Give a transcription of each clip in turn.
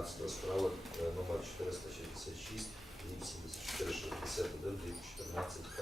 2017 справа е, номер 466 від 7461 від 14К.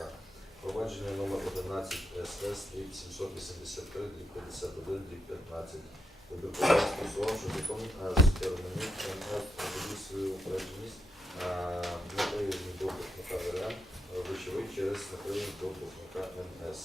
Провадження номер 11 СС 783 51 15 Вибірково стосував, що закон супермені МФ довів свою упередженість непривідний до платника РМ, вочевидь через непривідний до платника МС.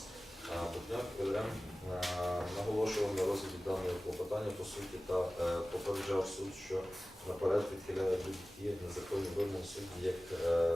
А Бутняк РМ а, наголошував на розгляді даного клопотання по суті та е, попереджав суд, що наперед відхиляє будь-які незаконні вимоги судді як е,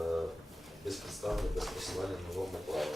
безпідставні, без посилання на норму права.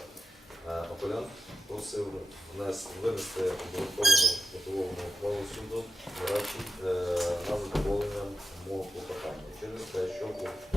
Е, Апелянт просив внести винести обґрунтовану мотивовану ухвалу суду, нарадчі е, на задоволення мого клопотання. Через те, що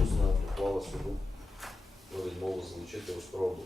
усна ухвала суду про відмову залучити у справу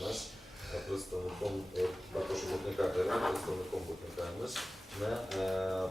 МС представником е, також бутника ГРМ, представником бутника МС не, е,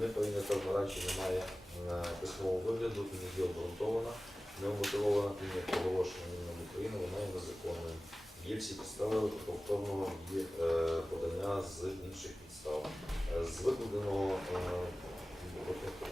не прийнята в нарадчі немає е, письмового вигляду не є обґрунтована, не вмотивована проголошена Міном України, вона є незаконною. Є всі підстави повторного її е, подання з інших підстав. Е, З викладеного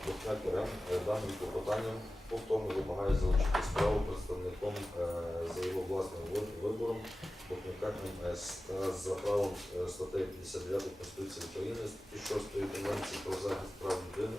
Бухняк РМ е, даним клопотанням повторно вимагає залучити справу представником е, за його власним ви- вибором Бухняка МС та за правом е, статей 59 Конституції України, статті 6 Конвенції про захист прав людини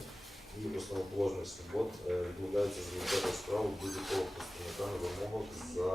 і основоположних свобод е, відмовляється залучати справу будь-якого представника на вимогах за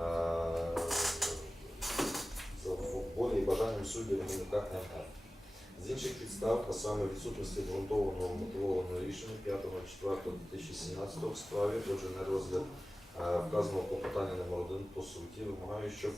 е, за волі і бажанням суддів Гомінка МФ. З інших підстав, а саме відсутності обґрунтованого мотивованого рішення 5.04.2017 в справі, не розгляд вказаного клопотання номер 1 по суті, вимагаю, щоб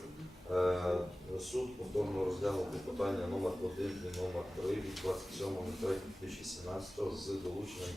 е, суд повторно розглянув клопотання номер 1 і номер 3 від 27.03.2017 з долученням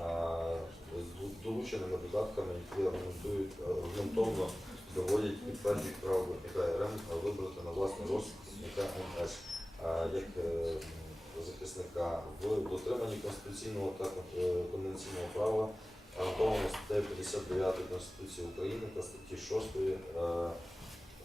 е, з долученими додатками, які аргументують е, аргументовно доводять підтверджують право виробника РМ вибрати на власний розсуд МС як е, захисника в дотриманні конституційного та е, конвенційного права, гарантовано статтею 59 Конституції України та статті 6 е,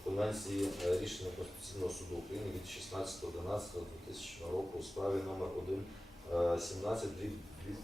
Конвенції е, рішення Конституційного суду України від 16.11.2000 року у справі номер 1 е, 17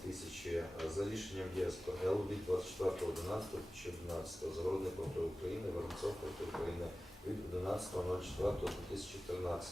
2000 за рішенням ЄСПЛ від 24.11.2011 Загородний проти України, Воронцов проти України від 11.04.2013.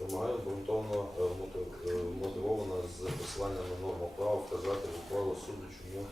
Вимагаю обґрунтовано е, мотив- мотивовано з посиланням на норму права вказати в ухвалу суду, чому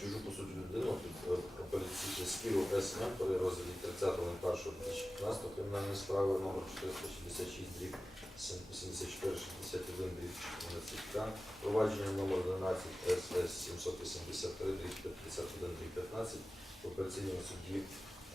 чужу по суті людину під е, апеляційну скіру СМ при розгляді 30.01.2015 кримінальної справи номер 466 дріб 7461 дріб 14 к. Провадження номер 11 СС 783 дріб 51 дріб 15 в операційному суді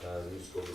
е, Львівського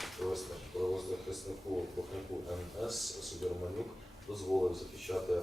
правозахиснику Бохняку МС судді Романюк дозволив захищати е,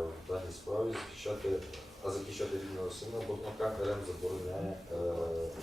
в даній справі, захищати, а захищати рідного сина Бохняка РМ забороняє е,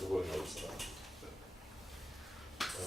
забороняє справу.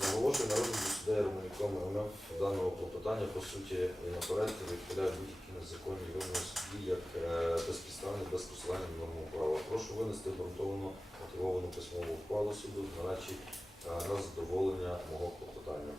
Наголошую на розгляді суддею Романюком МФ даного клопотання по суті і наперед відхиляє будь-які незаконні вимоги судді як е, безпідставні, без посилання на норму права. Прошу винести обґрунтовану мотивовану письмову ухвалу суду нарадчі е, на задоволення мого клопотання.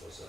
Це все.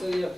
Це є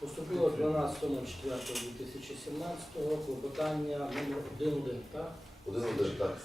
поступило 12.04.2017 клопотання номер 1.1, так? Один один так.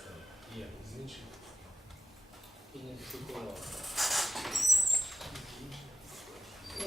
Є, з інших. І не стипулював.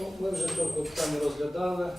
Ну, ми вже то клопотання розглядали,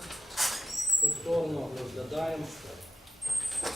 повторно розглядаємо. Е,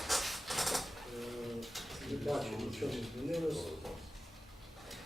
Не бачу, нічого не змінилось.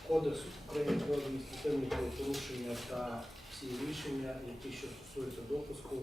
Кодекс України про адміністративні правопорушення та всі рішення, які що стосуються допуску,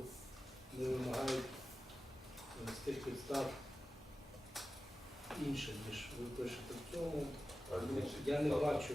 не вимагають е, з тих підстав інших, ніж ви пишете в цьому. Ну. Я не бачу,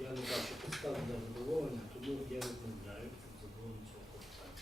я не бачу підстав для задоволення, тому я відмовляю від задоволення цього питання.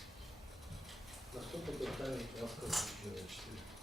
Наступне питання, будь ласка. В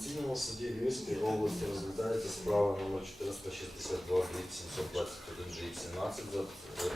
апеляційному суді Львівської області розглядається справа номер 462 721 g 17 за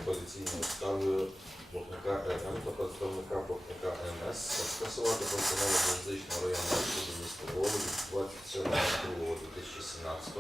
поліційною скаргою Бухника РМ та представника Бухника МС скасувати постанову юридичного району суду міста Львова від 27 лютого 2017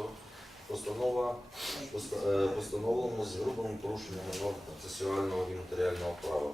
Постанова е, постановлено з грубими порушенням норм процесуального і матеріального права.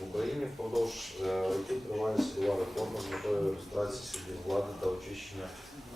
В Україні впродовж е, років триває судова реформа з метою реєстрації суддів влади та очищення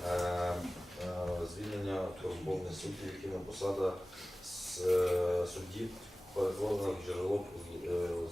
е, звільнення розмовних суддів, якими посада суддів перетворена в джерело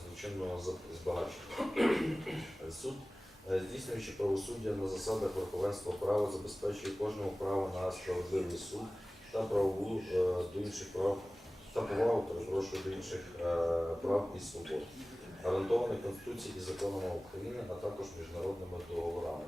злочинного збагачення. Суд, здійснюючи правосуддя на засадах верховенства права, забезпечує кожного права на справедливий суд та правову е, до інших прав та повагу, перепрошую, до інших е, прав і свобод, гарантованих Конституцією і законами України, а також міжнародними договорами.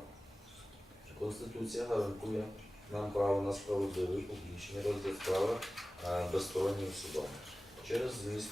Конституція гарантує нам право на справедливий публічний розгляд справи е, безстороннім судом. Через зміст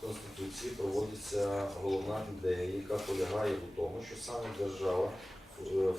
Конституції проводиться головна ідея, яка полягає у тому, що саме держава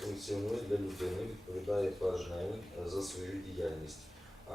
функціонує для людини, відповідає перш нею за свою діяльність.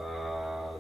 А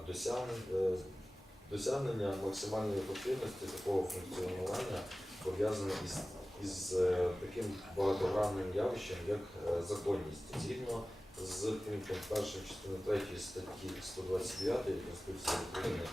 Досягнення, е, максимальної ефективності такого функціонування пов'язане із, із е, таким багатогранним явищем, як е, законність. Згідно з пунктом 1 частини 3 статті 129 Конституції України,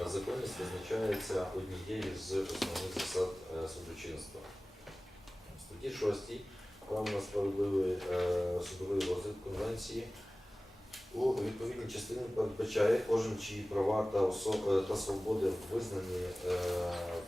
е, законність визначається однією з основних засад е, судочинства. В статті 6 право на справедливий е, судовий розгляд конвенції у відповідній частині передбачає кожен, чиї права та осо- е, та свободи визнані е,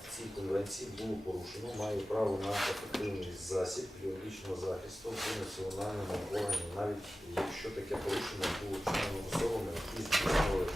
в цій конвенції було порушено, має право на ефективний засіб юридичного захисту при національному органі, навіть якщо таке порушення було вчинено особами, які здійснювали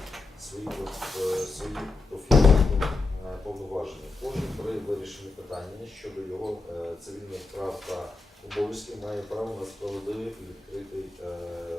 свої, е, свої професійні е, повноваження. Кожен при вирішенні питання щодо його е, цивільних прав та обов'язків має право на справедливий і відкритий е,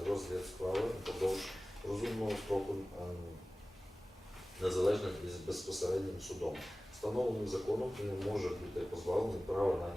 розгляд справи впродовж розумного строку е, незалежним і безпосереднім судом. Встановленим законом не може бути позбавлений права на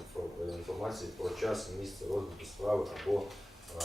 е, інформацію про час місце розгляду справи або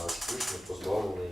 штучно позбавлений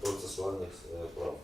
процесуальних прав.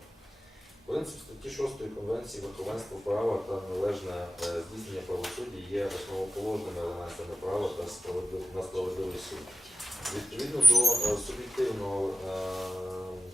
Принцип статті 6 Конвенції верховенства права та належне е, здійснення правосуддя є основоположними елементами права та на справедливий суд. Відповідно до е, суб'єктивного е,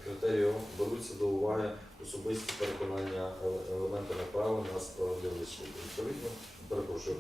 критерію беруться до уваги особисті переконання елементами права на справедливий суд. Відповідно, перепрошую,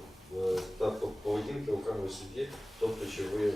та по- поведінки окремої судді, тобто чи ви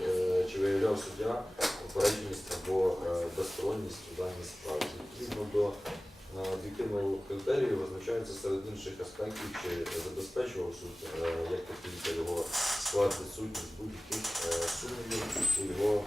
чи виявляв суддя попередженість або безсторонність у даній справі. Відповідно до об'єктивного критерію визначається серед інших аспектів, чи забезпечував суд е, як такий його склад відсутність будь-яких е, сумнівів у його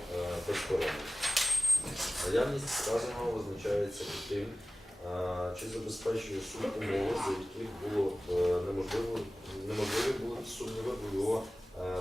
е. Наявність сказаного визначається тим, чи забезпечує суд умови, за яких було неможливо, неможливі були сумніви у його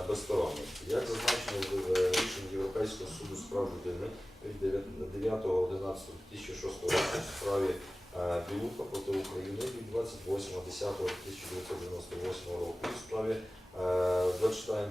безсторонності. Як зазначено в рішенні Європейського суду з прав людини від 9.11.2006 року в справі е, Білуха проти України від 28.10.1998 року в справі е,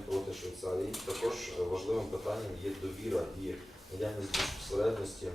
проти Швейцарії. Також е, важливим питанням є довіра і наявність безпосередності, е,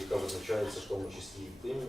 яка визначається в тому числі і тим, е,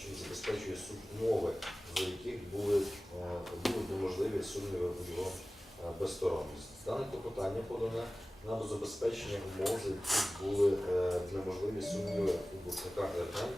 чим забезпечує суд умови, за яких були, е, неможливі сумніви у його е, безсторонність. Дане клопотання подане на забезпечення умов, за яких були е, неможливі сумніви у Бухника РН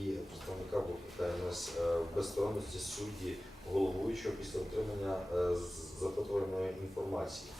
і представника Бухника МС е, в безсторонності судді головуючого після отримання е, запитуваної інформації.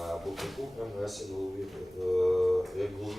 Е, Бухнику МС як голові,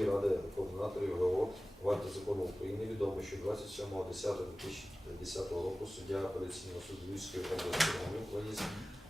е, Ради координаторів ГО варто закону України відомо, що 27.10.2010 року суддя апеляційного суду Львівської області е,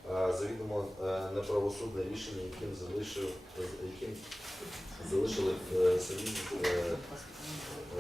завідомо е, неправосудне рішення, яким залишив яким залишили е, е,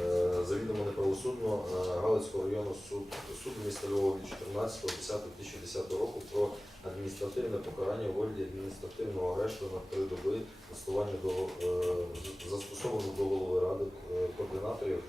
е, завідомо неправосудно е, Галицького району суд, суду міста Львова від 14.10.2010 року про адміністративне покарання у вигляді адміністративного арешту на три доби застосування до е, застосовано до голови ради е, координаторів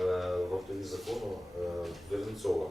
е, в авторі закону е, Веренцова.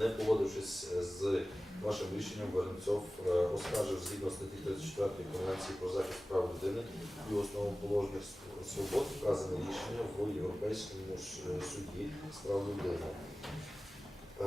Не погодившись з вашим рішенням, Веренцов е, оскаржив згідно статті 34 Конвенції про захист прав людини і основоположних свобод вказане рішення в Європейському суді з прав людини. Е,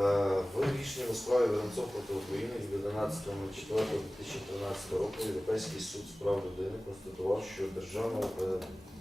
В рішенні у справі Воронцов проти України від 11.04.2013 року Європейський суд з прав людини констатував, що держава, е,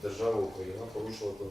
держава Україна порушила е,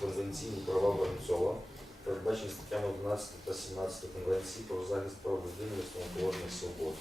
конвенційні права Воронцова, передбачені статтями 11 та 17 Конвенції про захист прав людини і основоположних свобод.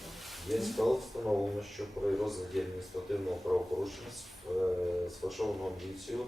Є справа встановлено, що при розгляді адміністративного правопорушення е, сфальшованого міліцією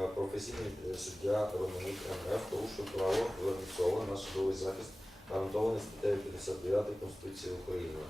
Е, Професійний е, суддя Романюк МФ порушив право Воронцова на судовий захист, гарантований статтею 59 Конституції України.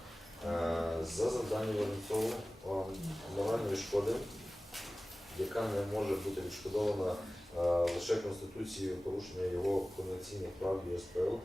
За завданням Воронцову е, моральної шкоди, яка не може бути відшкодована лише Конституцією порушення його конвенційних прав ЄСПЛ,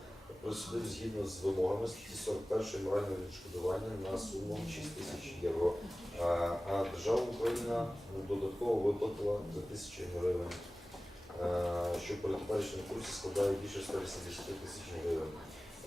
присудив згідно з вимогами статті 41 моральне відшкодування на суму 6 тисяч євро. А, а держава Україна додатково виплатила за тисячу гривень, е, що при теперішньому курсі складає більше 180 тисяч гривень.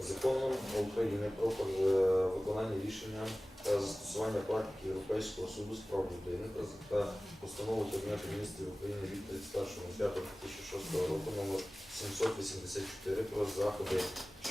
Законом України про е, виконання рішення застосування практики Європейського суду з прав людини та, та постанови Кабінету міністрів України від 31.05.2006 року номер 784 про заходи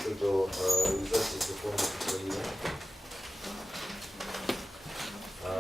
щодо е, реалізації закону України Е,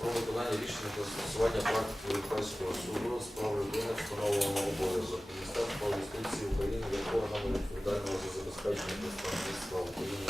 про виконання рішення та застосування практики Європейського суду з прав людини встановлено обов'язок Міністерства юстиції України як органу відповідального за забезпечення представництва України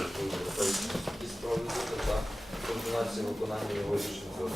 координації виконання його рішень е,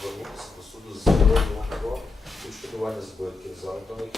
звернутися до суду з заявою про відшкодування збитків завданих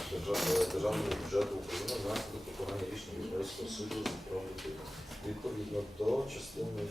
державного бюджету України внаслідок виконання рішень Європейського суду з прав людини. Відповідно до частини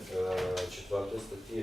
4 статті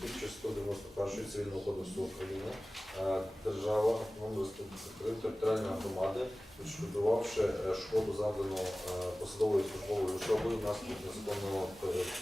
Тисяча 191 цивільного кодексу України е, держава Республіка Крим, територіальна громада, відшкодувавши е, шкоду завдану е, посадовою службовою особою внаслідок незаконного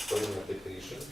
прийнятих рішень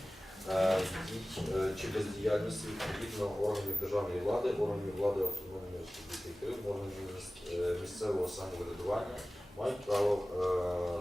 дій е, чи бездіяльності відповідно органів державної влади, органів влади Автономної Республіки Крим, органів місцевого самоврядування мають право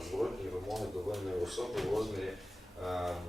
зворотні вимоги до винної особи в розмірі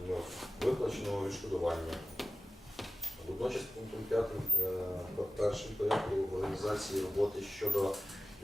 ну, виплаченого відшкодування. Водночас пунктом 5 першим порядку організації роботи щодо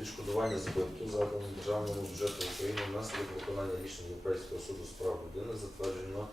відшкодування збитку заданого державному бюджету України внаслідок виконання рішень Європейського суду з прав людини затверджено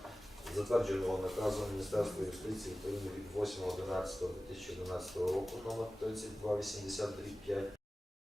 затвердженого наказом Міністерства юстиції України від 8.11.2011 року номер 3280 5